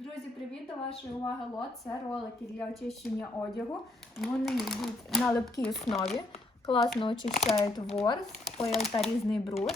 Друзі, привіт до вашої уваги лот. Це ролики для очищення одягу. Вони йдуть на липкій основі. Класно очищають ворс, пил та різний бруд.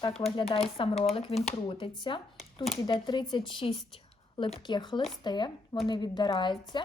Так виглядає сам ролик, він крутиться. Тут йде 36 липких листи, вони віддираються.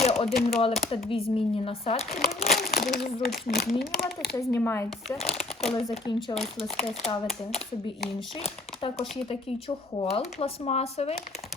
Є один ролик та дві змінні насадки. Дуже зручно змінювати. Це знімається, коли закінчились листи, ставити собі інший. Також є такий чохол пластмасовий,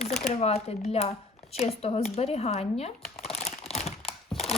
закривати для чистого зберігання.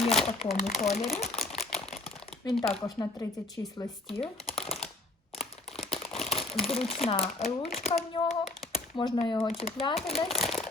Є в такому кольорі. Він також на 36 листів. Зручна ручка в нього, можна його чіпляти десь.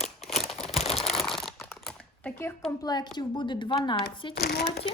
Таких комплектів буде 12 в лоті.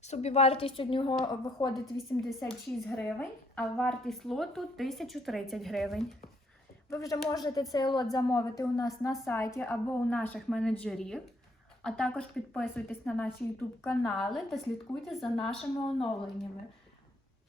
Собівартість у нього виходить 86 гривень, а вартість лоту 1030 гривень. Ви вже можете цей лот замовити у нас на сайті або у наших менеджерів. А також підписуйтесь на наші YouTube канали та слідкуйте за нашими оновленнями.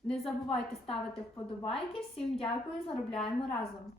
Не забувайте ставити вподобайки. Всім дякую, заробляємо разом!